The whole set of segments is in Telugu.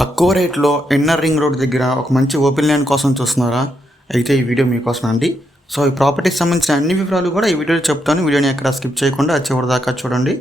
తక్కువ రేట్లో ఇన్నర్ రింగ్ రోడ్ దగ్గర ఒక మంచి ఓపెన్ ల్యాండ్ కోసం చూస్తున్నారా? అయితే ఈ వీడియో మీకోసం అండి. సో ఈ ప్రాపర్టీకి సంబంధించిన అన్ని వివరాలు కూడా ఈ వీడియోలో చెప్తాను. వీడియోని ఎక్కడ స్కిప్ చేయకుండా చివరి దాకా చూడండి.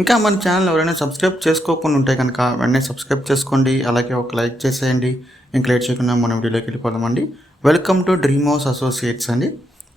ఇంకా మన ఛానల్ ఎవరైనా సబ్స్క్రైబ్ చేసుకోకుండా ఉంటే కనుక వెంటనే సబ్స్క్రైబ్ చేసుకోండి. అలాగే ఒక లైక్ చేసేయండి. ఇంకా లేట్ చేయకుండా మన వీడియోలోకి వెళ్ళిపోదామండి. Welcome to dream house associates అండి.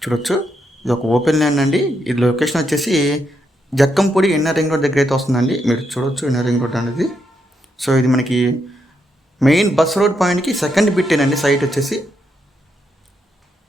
చూడొచ్చు ఇది ఒక ఓపెన్ ల్యాండ్ అండి. ఇది లొకేషన్ వచ్చేసి జక్కంపూడి ఇన్నర్ రింగ్ రోడ్ దగ్గర అయితే వస్తుందండి. మీరు చూడొచ్చు ఇన్నర్ రింగ్ రోడ్ అనేది. సో ఇది మనకి మెయిన్ బస్ రోడ్ పాయింట్కి సెకండ్ బిట్టేనండి సైట్ వచ్చేసి.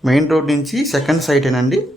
మెయిన్ రోడ్ నుంచి సెకండ్ సైటేనండి.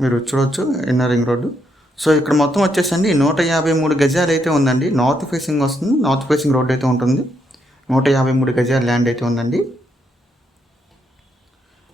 మీరు చూడవచ్చు ఇన్నర్ రింగ్ రోడ్డు. సో ఇక్కడ మొత్తం వచ్చేసండి నూట యాభై మూడు గజాలు అయితే ఉందండి. నార్త్ ఫేసింగ్ వస్తుంది. నార్త్ ఫేసింగ్ రోడ్ అయితే ఉంటుంది. నూట యాభై మూడు గజాల ల్యాండ్ అయితే ఉందండి.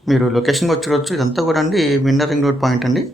మీరు లొకేషన్కి వచ్చి ఇదంతా కూడా అండి విన్నరింగ్ రింగ్ రోడ్ పాయింట్ అండి.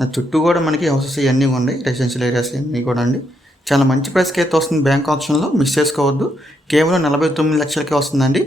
ఆ చుట్టూ కూడా మనకి హౌసెస్ ఇవన్నీ ఉన్నాయి. రెసిడెన్షియల్ ఏరియాస్ ఇవన్నీ కూడా అండి. చాలా మంచి ప్రైస్కి అయితే వస్తుంది బ్యాంక్ ఆప్షన్లో. మిస్ చేసుకోవద్దు. కేవలం నలభై తొమ్మిది లక్షలకే వస్తుందండి.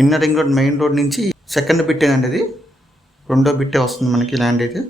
Inner ring road main road నుంచి సెకండ్ బిట్టేనండి ఇది. రెండో బిట్టే వస్తుంది మనకి ల్యాండ్ అయితే.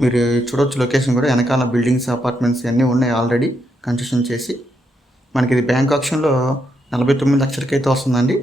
మీరు చూడొచ్చు లొకేషన్ కూడా. వెనకాల బిల్డింగ్స్ అపార్ట్మెంట్స్ అన్నీ ఉన్నాయి ఆల్రెడీ కన్స్ట్రక్షన్ చేసి. మనకి ఇది బ్యాంక్ ఆప్షన్లో నలభై తొమ్మిది లక్షలకి అయితే వస్తుందండి.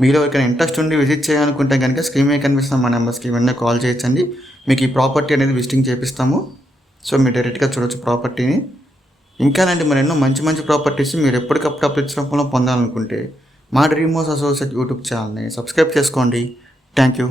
మీలో ఎవరికైనా ఇంట్రెస్ట్ ఉండి విజిట్ చేయాలనుకుంటే కనుక స్క్రీన్ మీద కనిపిస్తాం మా నెంబర్స్కి వెంటనే కాల్ చేయొచ్చండి. మీకు ఈ ప్రాపర్టీ అనేది విజిటింగ్ చేపిస్తాము. సో మీరు డైరెక్ట్గా చూడొచ్చు ప్రాపర్టీని. ఇంకా లాంటి మరి ఎన్నో మంచి మంచి ప్రాపర్టీస్ మీరు ఎప్పటికప్పుడు అప్డేట్స్ రూపంలో పొందాలనుకుంటే మా డ్రీమ్ హౌస్ అసోసియేట్ యూట్యూబ్ ఛానల్ని సబ్స్క్రైబ్ చేసుకోండి. Thank you